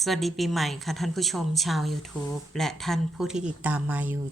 สวัสดีปีใหม่ค่ะท่านผู้ชมชาว YouTube และท่านผู้ที่ติดตามมาอยู่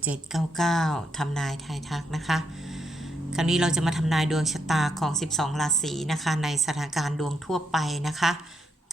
799 ทำนายทายทักนะคะ คราวนี้เราจะมาทำนายดวงชะตาของ 12 ราศีนะคะ ในสถานการณ์ดวงทั่วไปนะคะ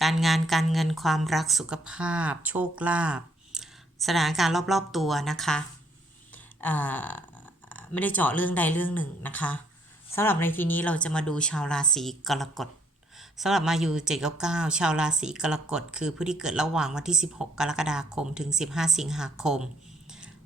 การงานการเงินความรักสุขภาพ โชคลาภสถานการณ์รอบๆตัวนะคะอ่าไม่ได้เจาะเรื่องใดเรื่องหนึ่งนะคะสำหรับในทีนี้เราจะมาดูชาวราศีกรกฎ สำหรับมายู799 ชาวราศีกรกฎคือผู้ที่เกิดระหว่างวันที่ 16 กรกฎาคมถึง 15 สิงหาคม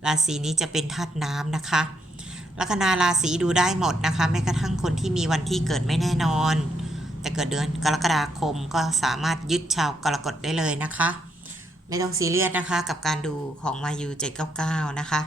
ราศีนี้จะเป็นธาตุน้ำนะคะลัคนาราศีดูได้หมดนะคะแม้กระทั่งคนที่มีวันที่เกิดไม่แน่นอน แต่เกิดเดือนกรกฎาคมก็สามารถยึดชาวกรกฎได้เลยนะคะ ไม่ต้องซีเรียสนะคะกับการดูของมายู799 นะคะ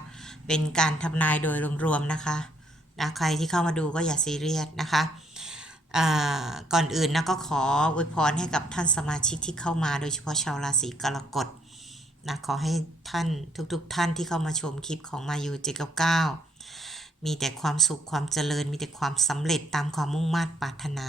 เป็นการทำนายโดยรวมๆนะคะนะใครที่เข้ามาดูก็อย่าซีเรียสนะคะ ก่อนอื่นนะก็ขออวยพรให้กับท่านสมาชิกที่เข้ามา โดยเฉพาะชาวราศีกรกฎนะขอให้ท่านทุกๆทท่านที่เข้ามาชมคลิปของมายู799มีแต่ความสุขความเจริญ มีแต่ความสำเร็จตามความมุ่งมั่นปรารถนา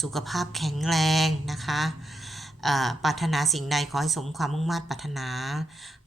สุขภาพแข็งแรงนะคะอ่าปรารถนาสิ่งใดขอให้สมความมุ่งมั่นปรารถนา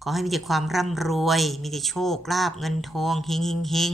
ขอให้มีแต่ความร่ำรวย มีแต่โชคลาภเงินทองเฮงเฮงเฮง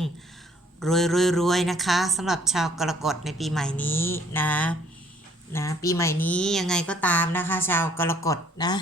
รวยรวยรวยนะคะสำหรับชาวกรกฎในปีใหม่นี้นะนะปีใหม่นี้ยังไงก็ตามนะคะ ชาวกรกฎนะ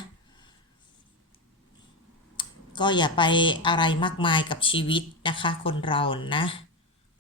ก็อย่าไปอะไรมากมายกับชีวิตนะคะ คนเรานะ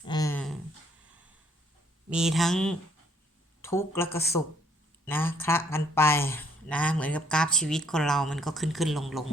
เออมีทั้งทุกข์และก็สุขนะคละกันไปนะเหมือนกับกราฟชีวิตคนเรามันก็ขึ้นขึ้นลงลง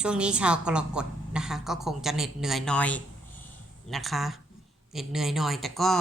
ช่วงนี้ชาวกรกฎนะคะ ก็คงจะเหน็ดเหนื่อยหน่อย นะคะเหน็ดเหนื่อยหน่อยแต่ก็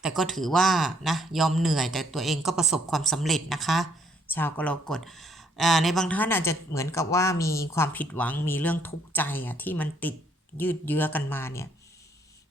แต่ก็ถือว่านะยอมเหนื่อยแต่ตัวเองก็ประสบความสำเร็จนะคะ ชาวกรกฎในบางท่านอาจจะเหมือนกับว่ามีความผิดหวังมีเรื่องทุกข์ใจอะที่มันติดยืดเยื้อกันมาเนี่ย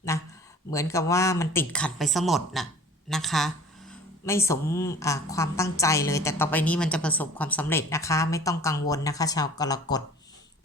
นะเหมือนกับว่ามันติดขัดไปสมดน่ะนะคะ ไม่สมความตั้งใจเลย แต่ต่อไปนี้มันจะประสบความสำเร็จนะคะ ไม่ต้องกังวลนะคะ ชาวกรกฎ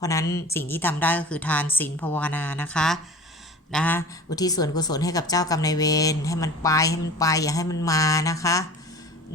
เพราะนั้นสิ่งที่ทำได้ก็คือทานศีลภาวนานะคะนะอุทิศส่วนกุศลให้กับเจ้ากรรมนายเวรให้มันไปให้มันไปอย่าให้มันมานะคะ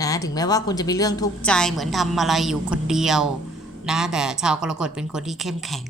นะถึงแม้ว่าคุณจะมีเรื่องทุกข์ใจเหมือนทำอะไรอยู่คนเดียวนะแต่ชาวกรกฎเป็นคนที่เข้มแข็ง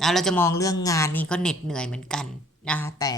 นะเราจะมองเรื่องงานนี่ก็เหน็ดเหนื่อยเหมือนกันนะแต่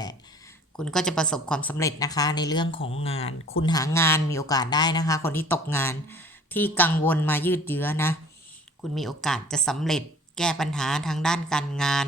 คุณก็จะประสบความสำเร็จนะคะในเรื่องของงาน คุณหางานมีโอกาสได้นะคะ คนที่ตกงานที่กังวลมายืดเยื้อนะ คุณมีโอกาสจะสำเร็จ แก้ปัญหาทางด้านการงาน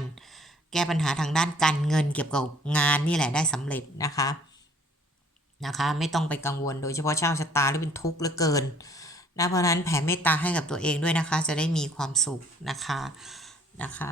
แก้ปัญหาทางด้านการเงินเกี่ยวกับงานนี่แหละได้สำเร็จนะคะนะคะ ไม่ต้องไปกังวลโดยเฉพาะชาวชะตาที่เป็นทุกข์เหลือเกินนะเพราะฉะนั้นแผ่เมตตาให้กับตัวเองด้วยนะคะ จะได้มีความสุขนะคะนะคะ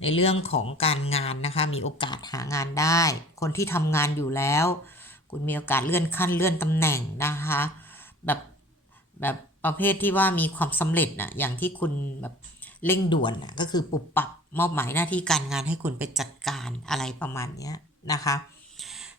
ในเรื่องของการงานนะคะมีโอกาสหางานได้ คนที่ทำงานอยู่แล้ว คุณมีโอกาสเลื่อนขั้นเลื่อนตำแหน่งนะคะแบบแบบประเภทที่ว่ามีความสำเร็จนะอย่างที่คุณแบบ เร่งด่วนก็คือปรับปรับมอบหมายหน้าที่การงานให้คุณไปจัดการอะไรประมาณนี้นะคะ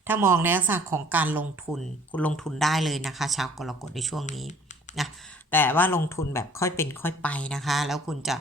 ถ้ามองในลักษณะของการลงทุนคุณลงทุนได้เลยนะคะ ชาวกรกฎในช่วงนี้นะแต่ว่าลงทุนแบบค่อยเป็นค่อยไปนะคะ แล้วคุณจะ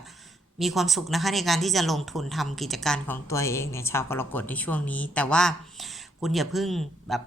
มีความสุขนะคะในการที่จะลงทุนทำกิจการของตัวเองเนี่ยชาวกรกฎในช่วงนี้ แต่ว่าคุณอย่าเพิ่งแบบ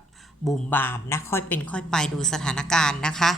บุ่มบามนะค่อยเป็นค่อยไปดูสถานการณ์นะคะ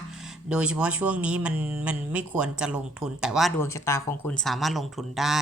โดยเฉพาะช่วงนี้มันมันไม่ควรจะลงทุน แต่ว่าดวงชะตาของคุณสามารถลงทุนได้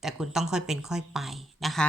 แต่คุณต้องค่อยเป็นค่อยไปนะคะ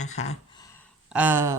นะคะเอ่อ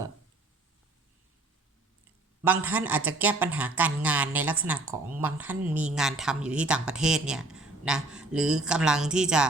บางท่านอาจจะแก้ปัญหาการงานในลักษณะของบางท่านมีงานทำอยู่ที่ต่างประเทศเนี่ยนะหรือกำลังที่จะ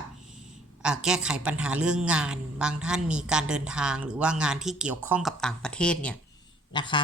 แก้ไขปัญหาเรื่องงาน บางท่านมีการเดินทางหรือว่างานที่เกี่ยวข้องกับต่างประเทศเนี่ยนะคะ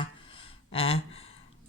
อ่า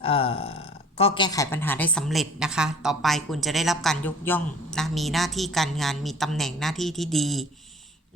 เอ่อ ก็แก้ไขปัญหาได้สำเร็จนะคะ ต่อไปคุณจะได้รับการยกย่องนะมีหน้าที่การงานมีตำแหน่งหน้าที่ที่ดี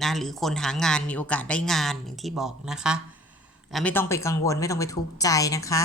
นะหรือคนหางานมีโอกาสได้งานอย่างที่บอกนะคะนะไม่ต้องไปกังวลไม่ต้องไปทุกข์ใจนะคะ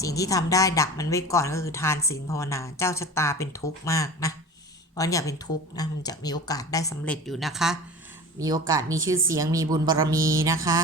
สิ่งที่ทำได้ดักมันไว้ก่อนก็คือทานศีลภาวนาเจ้าชะตาเป็นทุกข์มากนะเพราะอย่าเป็นทุกข์นะมันจะมีโอกาสได้สำเร็จอยู่นะคะ มีโอกาสมีชื่อเสียงมีบุญบารรมีนะคะ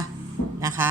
นะคะ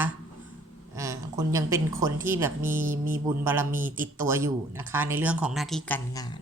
คนยังเป็นคนที่แบบมีมีบุญบารรมีติดตัวอยู่นะคะ ในเรื่องของหน้าที่การงาน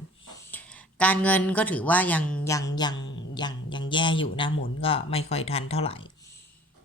การเงินก็ถือว่ายังยังยังยังยังแย่อยู่นะหมุนก็ไม่ค่อยทันเท่าไหร่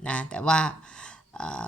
นะแต่ว่า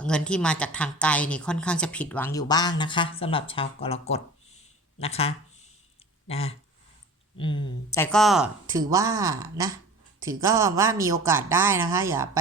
เงินที่มาจากทางไกลนี่ค่อนข้างจะผิดหวังอยู่บ้างนะคะสำหรับชาวกรกฎนะคะนะแต่ก็ถือว่านะถือก็ว่ามีโอกาสได้นะคะ อย่าไป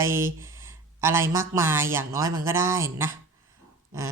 อะไรมากมายอย่างน้อยมันก็ได้นะ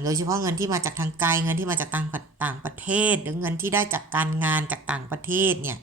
โดยเฉพาะเงินที่มาจากทางไกลเงินที่มาจากต่างประต่างประเทศ หรือเงินที่ได้จากการงานจากต่างประเทศเนี่ย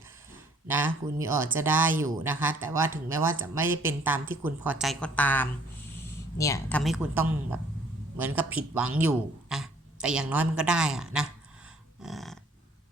นะคุณมีออดจะได้อยู่นะคะ แต่ว่าถึงแม้ว่าจะไม่ได้เป็นตามที่คุณพอใจก็ตามเนี่ยทำให้คุณต้องแบบเหมือนกับผิดหวังอยู่นะแต่อย่างน้อยมันก็ได้อะนะ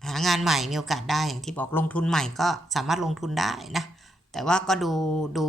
หางานใหม่มีโอกาสได้อย่างที่บอกลงทุนใหม่ก็สามารถลงทุนได้นะแต่ว่าก็ดูดู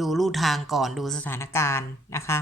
ดูลู่ทางก่อนดูสถานการณ์นะคะ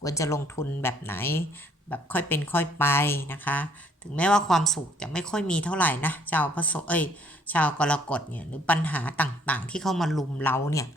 ควรจะลงทุนแบบไหน แบบค่อยเป็นค่อยไปนะคะ ถึงแม้ว่าความสุขจะไม่ค่อยมีเท่าไหร่นะชาวพระโสเอ้ยชาวกรกฎเนี่ยหรือปัญหาต่างๆ ที่เข้ามาลุมเราเนี่ย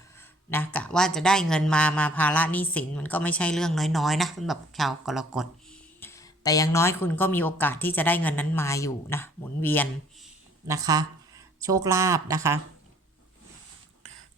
นะกะว่าจะได้เงินมามาภาระหนี้สินมันก็ไม่ใช่เรื่องน้อยๆนะสำหรับชาวกรกฎแต่อย่างน้อยคุณก็มีโอกาสที่จะได้เงินนั้นมาอยู่นะหมุนเวียนนะคะ โชคลาภนะคะ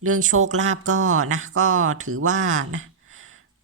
เรื่องโชคลาภก็นะก็ถือว่านะ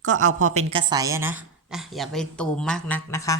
ก็เอาพอเป็นกระแสนะ นะอย่าไปตูมมากนักนะคะ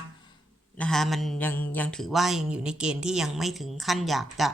นะคะมันยังยังถือว่ายังอยู่ในเกณฑ์ที่ยังไม่ถึงขั้นอยากจะ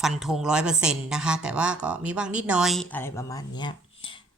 ฟันธงร้อยเปอร์เซ็นต์นะคะ แต่ว่าก็มีบ้างนิดหน้อยอะไรประมาณนี้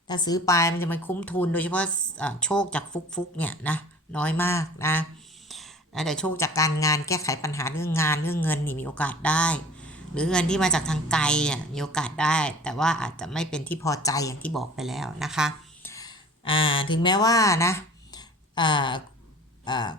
ถ้าซื้อไปมันจะไม่คุ้มทุนโดยเฉพาะโชคจากฟุกฟุกๆเนี่ยนะน้อยมากนะแต่โชคจากการงานแก้ไขปัญหาเรื่องงานเรื่องเงินนี่มีโอกาสได้ หรือเงินที่มาจากทางไกลอะมีโอกาสได้ แต่ว่าอาจจะไม่เป็นที่พอใจอย่างที่บอกไปแล้วนะคะอ่าถึงแม้ว่านะ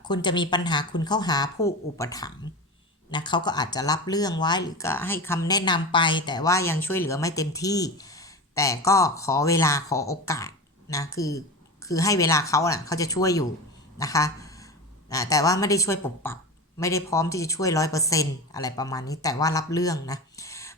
คุณจะมีปัญหาคุณเข้าหาผู้อุปถัมภ์นะเขาก็อาจจะรับเรื่องไว้หรือก็ให้คำแนะนำไป แต่ว่ายังช่วยเหลือไม่เต็มที่ แต่ก็ขอเวลาขอโอกาสนะคือคือให้เวลาเขาน่ะเขาจะช่วยอยู่นะคะอ่าแต่ว่าไม่ได้ช่วยปรับปรับ ไม่ได้พร้อมที่จะช่วยร้อยเปอร์เซ็นอะไรประมาณนี้แต่ว่ารับเรื่องนะ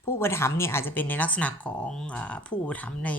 ผู้อุปถัมภ์เนี่ยอาจจะเป็นในลักษณะของอาผู้อุปถัมภ์ใน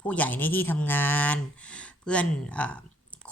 ผู้ใหญ่ในที่ทำงาน เพื่อนอา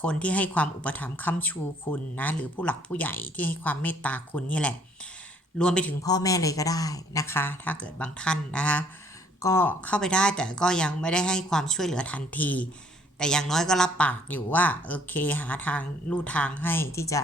คนที่ให้ความอุปถัมภ์ค้ำชูคุณนะ หรือผู้หลักผู้ใหญ่ที่ให้ความเมตตาคุณนี่แหละ รวมไปถึงพ่อแม่เลยก็ได้นะคะ ถ้าเกิดบางท่านนะคะก็เข้าไปได้แต่ก็ยังไม่ได้ให้ความช่วยเหลือทันที แต่อย่างน้อยก็รับปากอยู่ว่าโอเคหาทางลู่ทางให้ที่จะ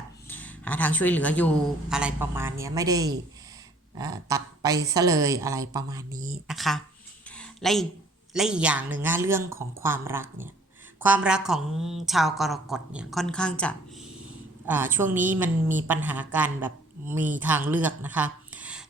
หาทางช่วยเหลืออยู่อะไรประมาณนี้ไม่ได้ตัดไปซะเลยอะไรประมาณนี้นะคะ และอีกและอีกอย่างหนึ่งนะเรื่องของความรักเนี่ย ความรักของชาวกรกฎเนี่ยค่อนข้างจะช่วงนี้มันมีปัญหาการแบบมีทางเลือกนะคะ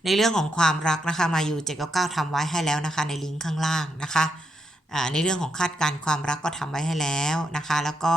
ในเรื่องของความรักนะคะมาอยู่799ทำไว้ให้แล้วนะคะ ในลิงก์ข้างล่างนะคะในเรื่องของคาดการความรักก็ทำไว้ให้แล้วนะคะ แล้วก็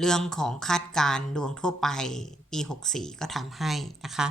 เรื่องของคาดการดวงทั่วไปปี 64 ก็ทำให้นะคะ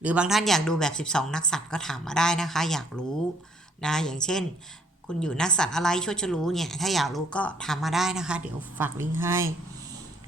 หรือบางท่านอยากดูแบบ 12 นักสัตว์ก็ถามมาได้นะคะ อยากรู้นะอย่างเช่น คุณอยู่นักสัตว์อะไรช่วยจะรู้เนี่ย ถ้าอยากรู้ก็ถามมาได้นะคะ เดี๋ยวฝากลิงก์ให้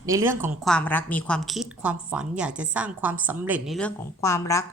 ในเรื่องของความรักมีความคิดความฝันอยากจะสร้างความสำเร็จในเรื่องของความรัก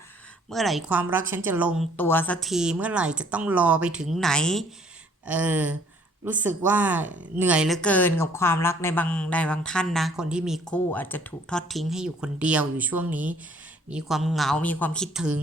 เมื่อไหร่ความรักฉันจะลงตัวสักที เมื่อไหร่จะต้องรอไปถึงไหน เออรู้สึกว่าเหนื่อยเหลือเกินกับความรักในบางในบางท่านนะ คนที่มีคู่อาจจะถูกทอดทิ้งให้อยู่คนเดียวอยู่ช่วงนี้ มีความเหงา มีความคิดถึง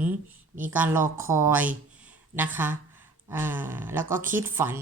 มีการรอคอยนะคะ แล้วก็คิดฝัน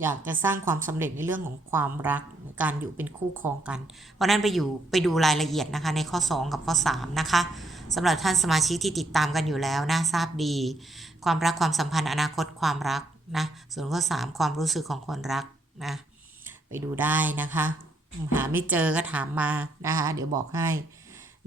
อยากจะสร้างความสำเร็จในเรื่องของความรักการอยู่เป็นคู่ครองกันเพราะนั้นไปอยู่ไปดูรายละเอียดนะคะในข้อ 2 กับข้อ 3 นะคะสำหรับท่านสมาชิกที่ติดตามกันอยู่แล้วนะทราบดี ความรักความสัมพันธ์อนาคตความรักนะส่วนข้อ 3 ความรู้สึกของคนรักนะไปดูได้นะคะ หาไม่เจอก็ถามมานะคะ เดี๋ยวบอกให้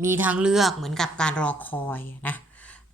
มีทางเลือกเหมือนกับการรอคอยนะ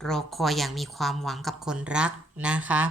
รอคอยอย่างมีความหวังกับคนรักนะคะ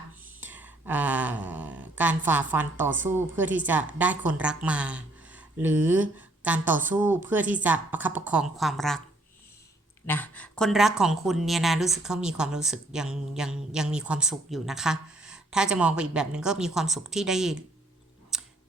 การฝ่าฟันต่อสู้เพื่อที่จะได้คนรักมา หรือการต่อสู้เพื่อที่จะประคับประคองความรักนะคนรักของคุณเนี่ยนะรู้สึกเขามีความรู้สึกยังยังยังมีความสุขอยู่นะคะ ถ้าจะมองไปอีกแบบหนึ่งก็มีความสุขที่ได้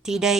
ที่ได้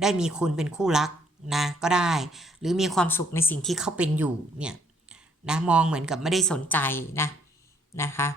ได้มีคุณเป็นคู่รักนะก็ได้ หรือมีความสุขในสิ่งที่เขาเป็นอยู่เนี่ยนะมองเหมือนกับไม่ได้สนใจนะนะคะ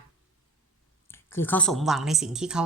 คือเขาสมหวังในสิ่งที่เขา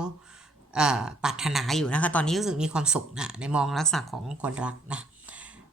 เปรารถนาอยู่นะคะ ตอนนี้รู้สึกมีความสุขนะในมองลักษณะของคนรักนะ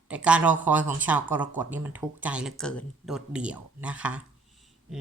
แต่การรอคอยของชาวกรกฎนี่มันทุกข์ใจเหลือเกิน โดดเดี่ยวนะคะ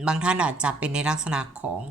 บางท่านอาจจะเป็นในลักษณะของ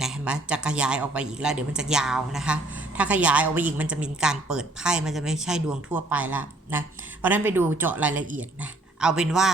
นะเห็นไหมจะขยายออกไปอีกแล้ว เดี๋ยวมันจะยาวนะคะ ถ้าขยายออกไปอีกมันจะมีการเปิดไพ่มันจะไม่ใช่ดวงทั่วไปละนะ เพราะฉะนั้นไปดูเจาะรายละเอียดนะ เอาเป็นว่า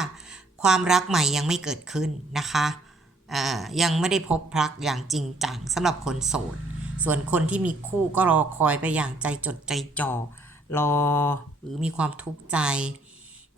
ความรักใหม่ยังไม่เกิดขึ้นนะคะ ยังไม่ได้พบรักอย่างจริงจังสำหรับคนโสด ส่วนคนที่มีคู่ก็รอคอยไปอย่างใจจดใจจ่อรอหรือมีความทุกข์ใจ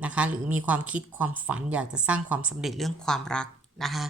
นะคะหรือมีความคิดความฝันอยากจะสร้างความสำเร็จเรื่องความรักนะคะ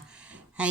ให้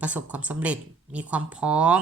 ประสบความสำเร็จมีความพร้อม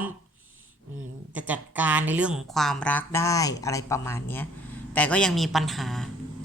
จะจัดการในเรื่องของความรักได้อะไรประมาณนี้แต่ก็ยังมีปัญหา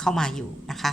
เข้ามาอยู่นะคะ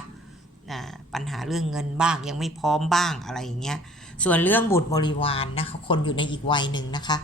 ปัญหาเรื่องเงินบ้างยังไม่พร้อมบ้างอะไรอย่างเงี้ย ส่วนเรื่องบุตรบริวารนะคะคนอยู่ในอีกวัยหนึ่งนะคะ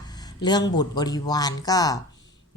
เรื่องบุตรบริวารก็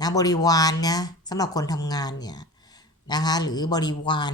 นะบริวารนะสำหรับคนทำงานเนี่ยนะคะหรือบริวาร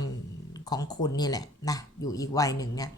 ของคุณนี่แหละนะอยู่อีกวัยหนึ่งเนี่ย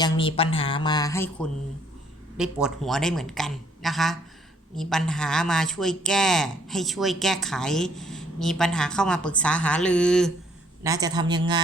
ยังมีปัญหามาให้คุณได้ปวดหัวได้เหมือนกันนะคะ มีปัญหามาช่วยแก้ให้ช่วยแก้ไข มีปัญหาเข้ามาปรึกษาหารือนะจะทำยังไง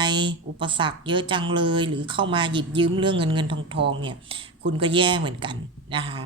อุปสรรคเยอะจังเลย หรือเข้ามาหยิบยืมเรื่องเงินเงินทองทองเนี่ย คุณก็แย่เหมือนกันนะคะ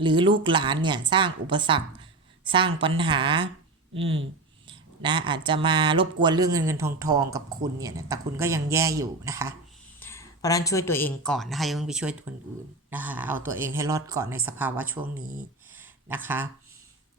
หรือลูกหลานเนี่ยสร้างอุปสรรคสร้างปัญหาอืมนะอาจจะมารบกวนเรื่องเงินเงินทองทองกับคุณเนี่ยแต่คุณก็ยังแย่อยู่นะคะ เพราะฉะนั้นช่วยตัวเองก่อนนะคะอย่าเพิ่งไปช่วยคนอื่นนะคะเอาตัวเองให้รอดก่อนในสภาวะช่วงนี้นะคะ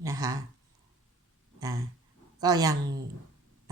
นะคะนะก็ยัง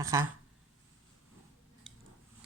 นะคะ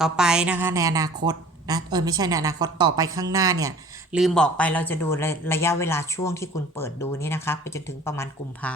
ต่อไปนะคะในอนาคตนะเออไม่ใช่ในอนาคตต่อไปข้างหน้าเนี่ย ลืมบอกไปเราจะดูระระยะเวลาช่วงที่คุณเปิดดูนี่นะคะไปจนถึงประมาณกุมภา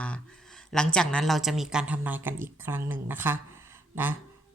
หลังจากนั้นเราจะมีการทำนายกันอีกครั้งหนึ่งนะคะนะ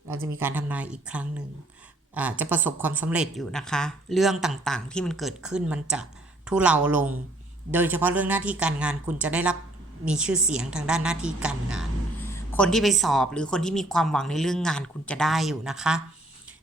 เราจะมีการทำนายอีกครั้งหนึ่งจะประสบความสำเร็จอยู่นะคะ เรื่องต่างๆที่มันเกิดขึ้นมันจะทุเลาลง โดยเฉพาะเรื่องหน้าที่การงานคุณจะได้รับมีชื่อเสียงทางด้านหน้าที่การงาน คนที่ไปสอบหรือคนที่มีความหวังในเรื่องงานคุณจะได้อยู่นะคะ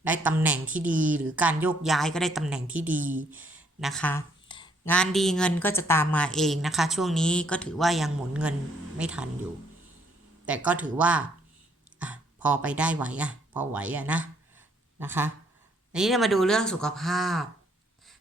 ได้ตำแหน่งที่ดีหรือการโยกย้ายก็ได้ตำแหน่งที่ดี นะคะ งานดีเงินก็จะตามมาเองนะคะ ช่วงนี้ก็ถือว่ายังหมุนเงินไม่ทันอยู่ แต่ก็ถือว่าอพอไปได้ไหวอะพอไหวอะนะนะคะทีนี้เรามาดูเรื่องสุขภาพ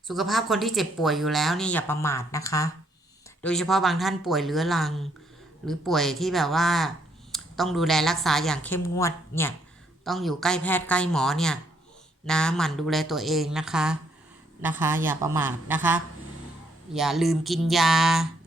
สุขภาพคนที่เจ็บป่วยอยู่แล้วเนี่ยอย่าประมาทนะคะ โดยเฉพาะบางท่านป่วยเรื้อรัง หรือป่วยที่แบบว่าต้องดูแลรักษาอย่างเข้มงวดเนี่ย ต้องอยู่ใกล้แพทย์ใกล้หมอเนี่ยนะหมั่นดูแลตัวเองนะคะ นะคะ อย่าประมาทนะคะ อย่าลืมกินยา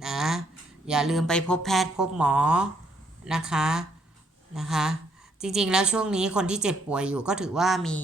นะอย่าลืมไปพบแพทย์พบหมอนะคะนะคะ จริงๆแล้วช่วงนี้คนที่เจ็บป่วยอยู่ก็ถือว่ามี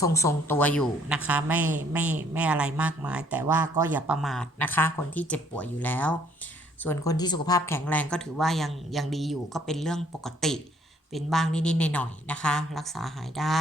ทรงทรงตัวอยู่นะคะไม่ไม่ไม่อะไรมากมาย แต่ว่าก็อย่าประมาทนะคะ คนที่เจ็บป่วยอยู่แล้ว ส่วนคนที่สุขภาพแข็งแรงก็ถือว่ายังยังดีอยู่ก็เป็นเรื่องปกติ เป็นบ้างนิดๆหน่อยๆนะคะ รักษาหายได้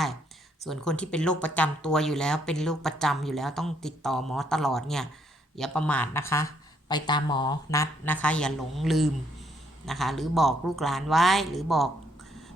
ส่วนคนที่เป็นโรคประจำตัวอยู่แล้ว เป็นโรคประจำอยู่แล้วต้องติดต่อหมอตลอดเนี่ย อย่าประมาทนะคะ ไปตามหมอนัดนะคะ อย่าหลงลืมนะคะ หรือบอกลูกหลานไว้หรือบอก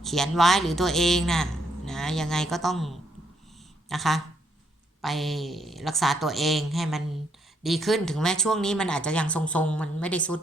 เขียนไว้หรือตัวเองน่ะนะยังไงก็ต้องนะคะ ไปรักษาตัวเองให้มันดีขึ้นถึงแม้ช่วงนี้มันอาจจะยังทรงๆ มันไม่ได้สุด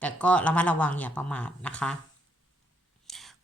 แต่ก็ระมัดระวังอย่าประมาทนะคะ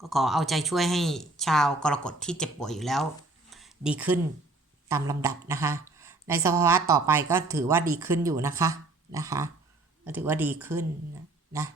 ก็ขอเอาใจช่วยให้ชาวกรกฎที่เจ็บป่วยอยู่แล้ว ดีขึ้นตามลำดับนะคะ ในสภาวะต่อไปก็ถือว่าดีขึ้นอยู่นะคะนะคะก็ถือว่าดีขึ้นนะ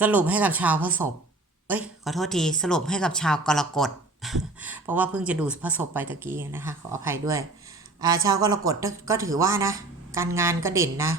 สรุปให้กับชาวพระศพเอ้ยขอโทษทีสรุปให้กับชาวกรกฎเพราะว่าเพิ่งจะดูพระศพไปตะกี้นะคะ ขออภัยด้วยาชาวกรกฎก็ถือว่านะ การงานก็เด่นนะ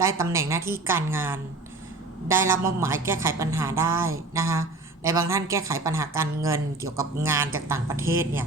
ได้ตำแหน่งหน้าที่การงาน ได้รับมอบหมายแก้ไขปัญหาได้นะคะในบางท่านแก้ไขปัญหาการเงินเกี่ยวกับงานจากต่างประเทศเนี่ย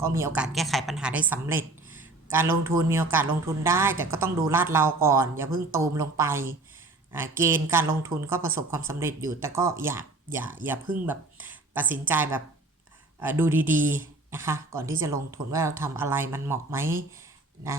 ก็มีโอกาสแก้ไขปัญหาได้สำเร็จ การลงทุนมีโอกาสลงทุนได้ แต่ก็ต้องดูลาดเราก่อน อย่าเพิ่งตูมลงไปเกณฑ์การลงทุนก็ประสบความสำเร็จอยู่ แต่ก็อย่าอย่าอย่าเพิ่งแบบตัดสินใจแบบดูดีๆนะคะก่อนที่จะลงทุนว่าเราทำอะไรมันเหมาะไหมนะ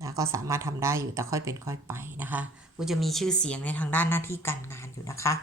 นะก็สามารถทำได้อยู่แต่ค่อยเป็นค่อยไปนะคะคุณจะมีชื่อเสียงในทางด้านหน้าที่การงานอยู่นะคะ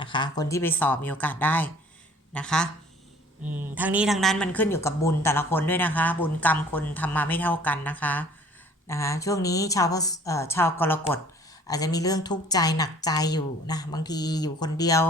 นะคะ คนที่ไปสอบมีโอกาสได้นะคะ ทั้งนี้ทั้งนั้นมันขึ้นอยู่กับบุญแต่ละคนด้วยนะคะ บุญกรรมคนทำมาไม่เท่ากันนะคะนะคะ ช่วงนี้ชาวพระเออชาวกรกฎอาจจะมีเรื่องทุกข์ใจหนักใจอยู่นะบางทีอยู่คนเดียว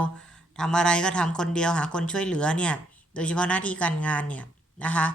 ทำอะไรก็ทำคนเดียวหาคนช่วยเหลือเนี่ยโดยเฉพาะหน้าที่การงานเนี่ยนะคะ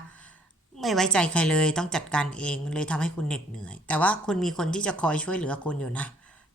ไม่ไว้ใจใครเลยต้องจัดการเองมันเลยทำให้คุณเหน็ดเหนื่อย แต่ว่าคุณมีคนที่จะคอยช่วยเหลือคุณอยู่นะ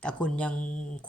แต่คุณยัง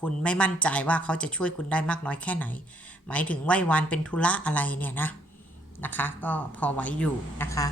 คุณไม่มั่นใจว่าเขาจะช่วยคุณได้มากน้อยแค่ไหน หมายถึงไหว้วานเป็นธุระอะไรเนี่ยนะ นะคะ ก็พอไหวอยู่นะคะ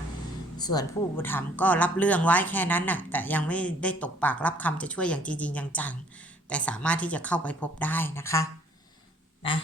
ส่วนผู้อุปถัมภ์ก็รับเรื่องไว้แค่นั้นน่ะ แต่ยังไม่ได้ตกปากรับคำจะช่วยอย่างจริงๆจังๆแต่สามารถที่จะเข้าไปพบได้นะคะนะ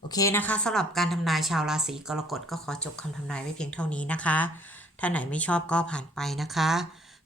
โอเคนะคะสำหรับการทำนายชาวราศีกรกฎก็ขอจบคำทำนายไว้เพียงเท่านี้นะคะ ถ้าไหนไม่ชอบก็ผ่านไปนะคะ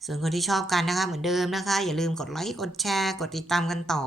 ส่วนคนที่ชอบกันนะคะเหมือนเดิมนะคะ อย่าลืมกดไลค์กดแชร์ กดติดตามกันต่อ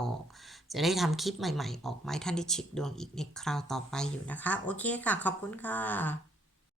จะได้ทำคลิปใหม่ๆ ออกมาให้ท่านได้เช็คดวงอีกในคราวต่อไปอยู่นะคะ โอเคค่ะ ขอบคุณค่ะ